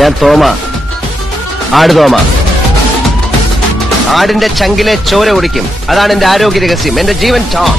ഞാൻ തോമ. ആട് തോമ. ആടിന്റെ ചങ്കിലെ ചോര കുടിക്കും. അതാണ് എന്റെ ആരോഗ്യ രഹസ്യം. എന്റെ ജീവൻ ടോം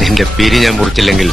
നിന്റെ പിരി ഞാൻ മുറിച്ചില്ലെങ്കിൽ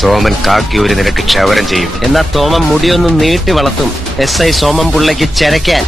സോമൻ കാക്കി ഒരു നിനക്ക് ക്ഷവരം ചെയ്യും. എന്നാ തോമം മുടിയൊന്ന് നീട്ടി വളർത്തും. എസ് ഐ സോമൻ പിള്ളയ്ക്ക് ചെരക്കാൻ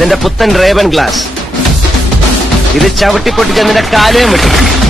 നിന്റെ പുത്തൻ റേബൻ ഗ്ലാസ്. ഇത് ചവിട്ടിപ്പൊട്ടിച്ച് നിന്റെ കാലയും വിട്ടു.